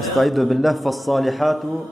Estaizu billah fassalihatu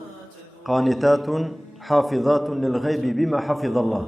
qanitatun hafizatun lil gaybi bima hafizallah.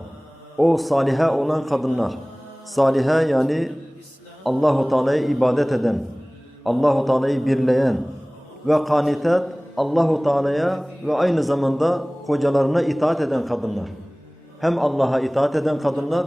O saliha olan kadınlar. Saliha yani Allahu Teala'ya ibadet eden, Allahu Teala'yı birleyen ve kanitat Allahu Teala'ya ve aynı zamanda kocalarına itaat eden kadınlar. Hem Allah'a itaat eden kadınlar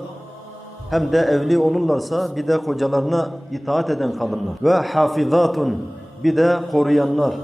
hem de evli olurlarsa bir de kocalarına itaat eden kadınlar. Ve hafizatun bir de koruyanlar.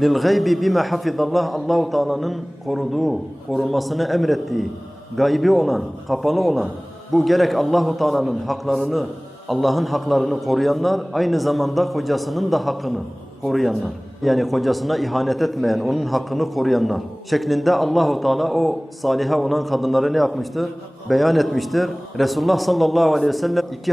Lil gaybi bima hafizallah Allahu Teala'nın koruduğu, korumasını emrettiği, gaybi olan, kapalı olan bu gerek Allahu Teala'nın haklarını, Allah'ın haklarını koruyanlar aynı zamanda kocasının da hakkını koruyanlar. Yani kocasına ihanet etmeyen, onun hakkını koruyanlar. Şeklinde Allahu Teala o saliha olan kadınları ne yapmıştır? Beyan etmiştir. Resulullah sallallahu aleyhi ve sellem iki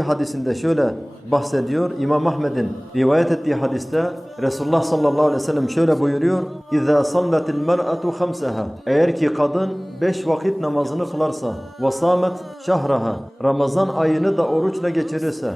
hadisinde şöyle bahsediyor. İmam Ahmed'in rivayet ettiği hadiste Resulullah sallallahu aleyhi ve sellem şöyle buyuruyor. İza sallatil mer'atu khamsaha. Eğer ki kadın beş vakit namazını kılarsa ve samet şahraha. Ramazan ayını da oruçla geçirirse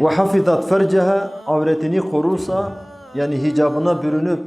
ve hafizat ferceha avretini korursa yani hicabına bürünüp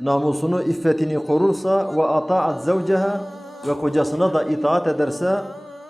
namusunu, iffetini korursa ve ata'at zavceha ve kocasına da itaat ederse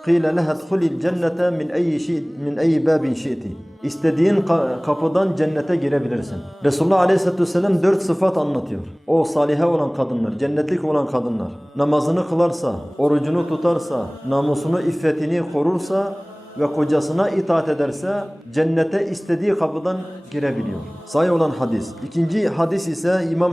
qila leha dkhulil cennete min ayyi şey min ayyi babin şi'ti. İstediğin ka- kapıdan cennete girebilirsin. Resulullah Aleyhisselatü Vesselam dört sıfat anlatıyor. O salihe olan kadınlar, cennetlik olan kadınlar. Namazını kılarsa, orucunu tutarsa, namusunu, iffetini korursa ve kocasına itaat ederse cennete istediği kapıdan girebiliyor. Sahih olan hadis. İkinci hadis ise İmam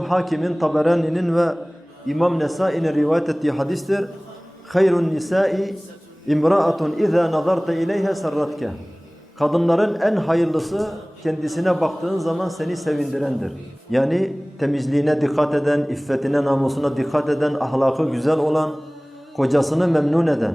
Hakim'in, Taberani'nin ve İmam Nesai'nin rivayet ettiği hadistir. Hayrun nisai imra'atun iza nazarta ileyha sarratke. Kadınların en hayırlısı kendisine baktığın zaman seni sevindirendir. Yani temizliğine dikkat eden, iffetine, namusuna dikkat eden, ahlakı güzel olan, kocasını memnun eden,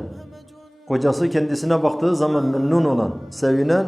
Kocası kendisine baktığı zaman memnun olan, sevinen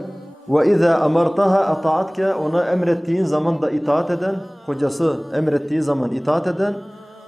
ve izâ emertaha ata'atke ona emrettiğin zaman da itaat eden, kocası emrettiği zaman itaat eden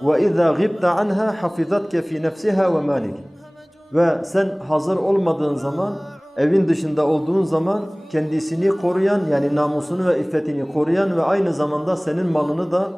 ve izâ gibte anha hafizatke fi nefsiha ve malik. Ve sen hazır olmadığın zaman, evin dışında olduğun zaman kendisini koruyan yani namusunu ve iffetini koruyan ve aynı zamanda senin malını da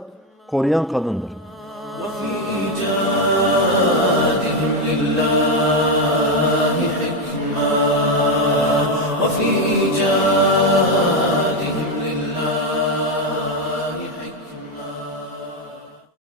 koruyan kadındır. وفي